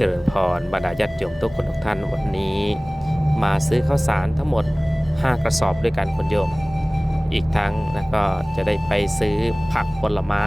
เจริญพรบรรดาญาติโยมทุกคนทุกท่านวันนี้ มาซื้อข้าวสารทั้งหมด 5 กระสอบด้วยกันคุณโยม อีกทั้งนะก็จะได้ไปซื้อผักผลไม้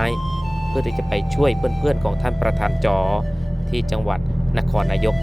เพื่อที่จะไปช่วยเพื่อนๆของท่านประธานจอที่จังหวัดนครนายก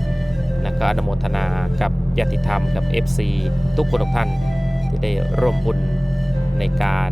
นะก็อนุโมทนากับญาติธรรมกับ FC ทุกคนทุกท่านที่ได้ร่วมบุญในการ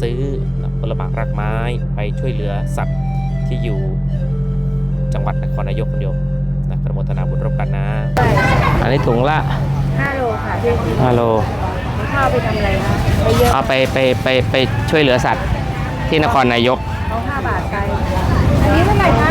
ซื้อผลไม้รากไม้ไปช่วยเหลือสัตว์ที่อยู่ จังหวัดนครนายกคุณโยมนะอนุโมทนาบุญร่วมกันนะ อันนี้ถุงละห้าโลค่ะพี่ฮัลโหลข้าวไปทำอะไรคะไปเยอะเอาไปไปไปไปช่วยเหลือสัตว์ที่นครนายกเอาห้าบาทไปอันนี้เท่าไหร่คะ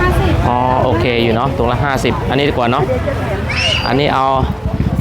ห้าสิบอ๋อโอเคอยู่เนาะถุงละ50อันนี้ดีกว่าเนาะเดี๋ยวจะแถมอันนี้เอา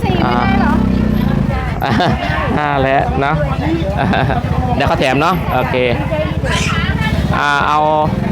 สี่ไม่ได้เหรอห้าแล้วเนาะเดี๋ยวเขาแถมเนาะโอเคอ่าเอา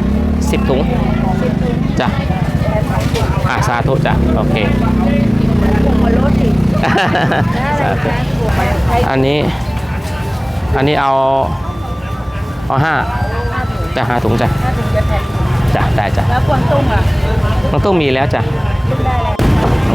10ถุง จ้ะอ่าสาธุจ้ะโอเคผงมาลดอีกสาธุอันนี้ อันนี้เอาเอาห้าจะหาถุงจ้ะถ้าถึงจะแถมจ้ะได้จ้ะแล้วกวางตุ้งอะมันต้องมีแล้วจ้ะตุ้งได้แล้ว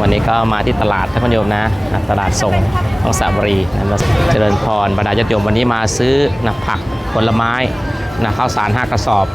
วันนี้ก็มาที่ตลาดท่านผู้ชมนะนะตลาดส่งของสระบุรีนะมาเจริญพรบรรดาญาติโยมวันนี้มาซื้อนะผักผลไม้นะข้าวสาร5กระสอบ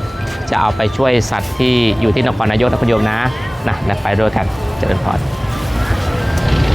จะเอาไปช่วยสัตว์ที่อยู่ที่นครนายกนะคุณโยมนะนะนะไปด้วยกันเจริญพร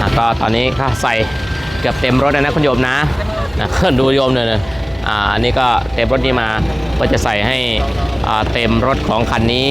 นะก็ตอนนี้ก็ใส่เกือบเต็มรถแล้วนะคุณโยมนะนะเพื่อนดูโยมเลยนะอ่าอันนี้ก็เต็มรถนี้มาก็จะใส่ให้อ่าเต็มรถของคันนี้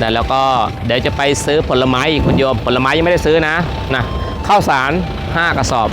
นะแล้วก็เดี๋ยวจะไปซื้อผลไม้อีกคุณโยมผลไม้ยังไม่ได้ซื้อนะนะข้าวสาร 5 กระสอบ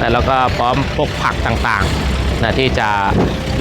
นะแล้วก็พร้อมพวกผักต่างๆนะที่จะ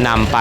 นำไป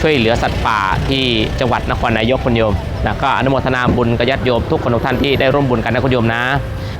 ช่วยเหลือสัตว์ป่าที่จังหวัดนครนายกคุณโยมนะก็อนุโมทนาบุญกับญาติโยมทุกคนทุกท่านที่ได้ร่วมบุญกันนะคุณโยมนะ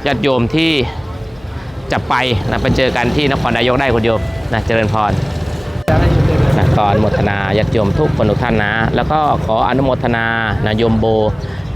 ญาติโยมที่จะไปนะไปเจอกันที่นครนายกได้คุณโยมนะเจริญพรนะก็อนุโมทนาญาติโยมทุกคนทุกท่านนะ แล้วก็ขออนุโมทนานะโยมโบ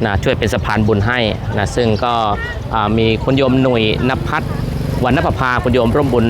นะช่วยเป็นสะพานบุญให้นะซึ่งก็มีคุณโยมหนุ่ยนภัทรวันนภพาคุณโยมร่วมบุญ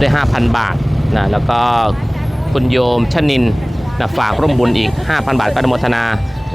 ด้วย 5,000 บาทนะแล้วก็คุณโยมชนิน นะฝากร่วมบุญอีก 5,000 บาทก็อนุโมทนา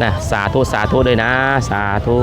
นะสาธุสาธุด้วยนะ สาธุ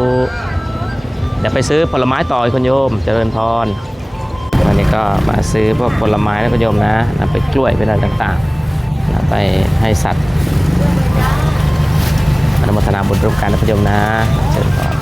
เดี๋ยวไปซื้อผลไม้ต่ออีกคุณโยม เจริญพรวันนี้ก็มาซื้อพวกผลไม้นะคุณโยมนะนำไปกล้วยไปอะไรต่างๆนำไปให้สัตว์อนุโมทนาบุญร่วมกันนะคุณโยมนะเชิญก่อน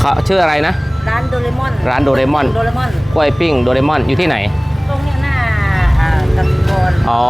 เขาชื่ออะไรนะ ร้านโดเรมอน ร้านโดเรมอน โดเรมอน กล้วยปิ้งโดเรมอนอยู่ที่ไหน ตรงเนี้ยหน้าอ่ากสิกรอ๋อ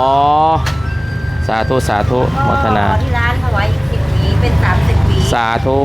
สาธุสาธุโมทนา ก็ที่ร้านถวายอีกสิบหวีเป็นสามสิบหวี สาธุ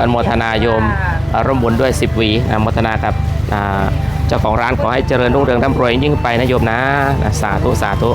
อนุโมทนาโยมร่วมบุญด้วย 10หวีอนุโมทนากับอ่าเจ้าของร้านขอให้เจริญรุ่งเรืองร่ำรวยยิ่งขึ้นไปนะโยมนะนะสาธุสาธุ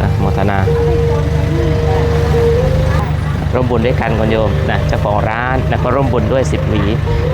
นะอนุโมทนา ร่วมบุญด้วยกันคุณโยมนะเจ้าของร้านนะก็ร่วมบุญด้วย 10หวี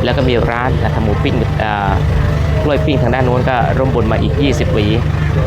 แล้วก็มีร้านนะทำหมูปิ้งอ่าก ล้วยปิ้งทางด้านนู้นก็ร่วมบุญมาอีก 20 หวี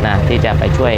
นะที่จะไปช่วย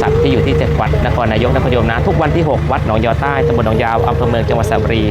สัตว์ที่อยู่ที่จังหวัดนครนายกนคุณโยมนะทุกวันที่ 6 วัดหนองยาวใต้ตำบลหนองยาวอำเภอเมืองจังหวัดสระบุรี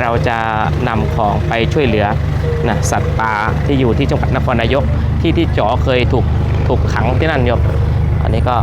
เราจะนำของไปช่วยเหลือนะสัตว์ป่าที่อยู่ที่จังหวัดนครนายกที่ที่จ๋อเคยถูกถูกขังที่นั่นโยมอันนี้ก็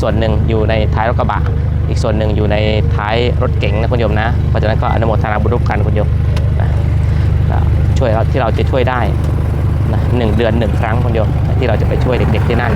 ส่วนหนึ่งอยู่ในท้ายรถกระบะ อีกส่วนหนึ่งอยู่ในท้ายรถเก๋งนะคุณโยมนะเพราะฉะนั้นก็อนุโมทนาบุญร่วมกันคุณโยมนะ ช่วยเราที่เราจะช่วยได้นะหนึ่งเดือนหนึ่งครั้งคุณโยมที่เราจะไปช่วยเด็กๆที่นั่น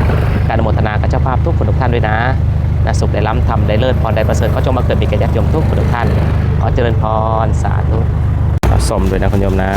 การโมทนากับเจ้าภาพทุกคนทุกท่านด้วยนะนะสุขได้ล้ำทำได้เลิศพรได้ประเสริฐก็จงมาเกิดมีแก่ญาติโยมทุกคนทุกท่านขอเจริญพรสาธุสมด้วยนะคุณโยมนะ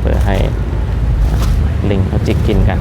เพื่อให้ลิงเขาจิกกินกัน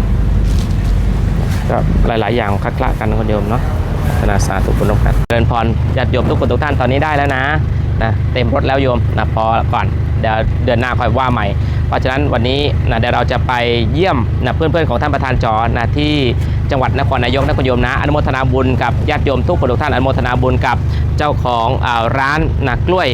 ก็หลาย ๆ อย่างคละๆกันคุณโยมเนาะพัฒนาสาธุคุณร่วมกันเจริญพรญาติโยมทุกคนทุกท่านตอนนี้ได้แล้วนะนะเต็มรถแล้วโยมนะพอก่อน เดี๋ยวเดือนหน้าค่อยว่าใหม่ เพราะฉะนั้นวันนี้นะเดี๋ยวเราจะไปเยี่ยมนะเพื่อนๆของท่านประธานจอนะที่จังหวัดนครนายกนะคุณโยมนะอนุโมทนาบุญกับญาติโยมทุกคนทุกท่านอนุโมทนาบุญกับเจ้าของอาร้านนะกล้วย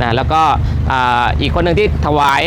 นะแล้วก็อ่าอีกคนหนึ่งที่ถวาย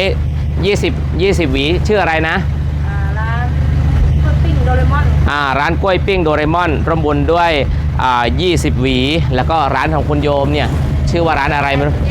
20 20 หวีชื่ออะไรนะอ่าร้านข้าวปิ้งโดเรมอนอ่าร้านกล้วยปิ้งโดเรมอนร่วมบุญด้วยอ่า20 หวี แล้วก็ร้านของคุณโยมเนี่ยชื่อว่าร้านอะไรไม่รู้เจนิดค่ะ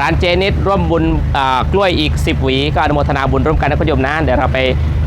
ร้านเจนิดร่วมบุญกล้วยอีก 10 หวี ก็อนุโมทนาบุญร่วมกันนะคุณโยมนะเดี๋ยวเราไป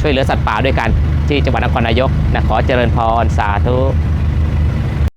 ช่วยเหลือสัตว์ป่าด้วยกัน ที่จังหวัดนครนายกนะขอเจริญพรสาธุ